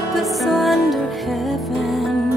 purpose under heaven,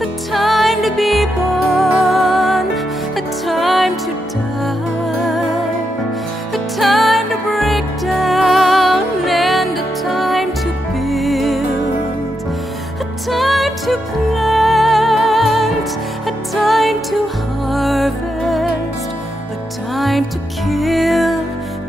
a time to be born, a time to die, a time to break down, and a time to build, a time to plant, a time to harvest, a time to kill,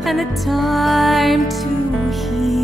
and a time to heal.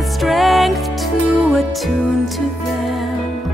The strength to attune to them.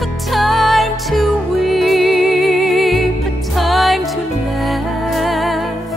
A time to weep, a time to laugh,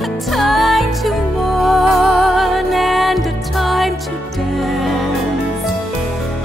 a time to mourn, and a time to dance.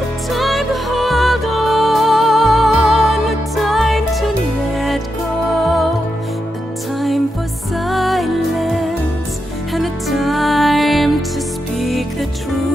A time to hold on, a time to let go, a time for silence, and a time to speak the truth.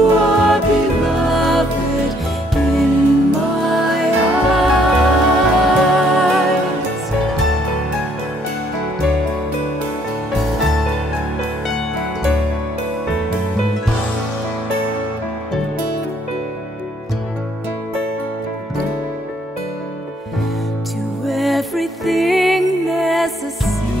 Everything there's a season.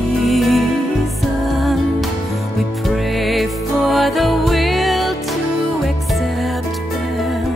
We pray for the will to accept them.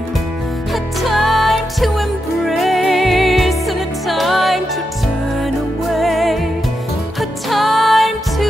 A time to embrace and a time to turn away. A time to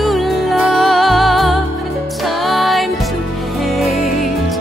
love and a time to hate.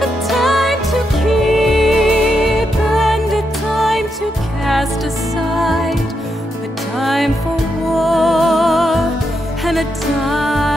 A time to keep and a time to cast aside. Time for war and a time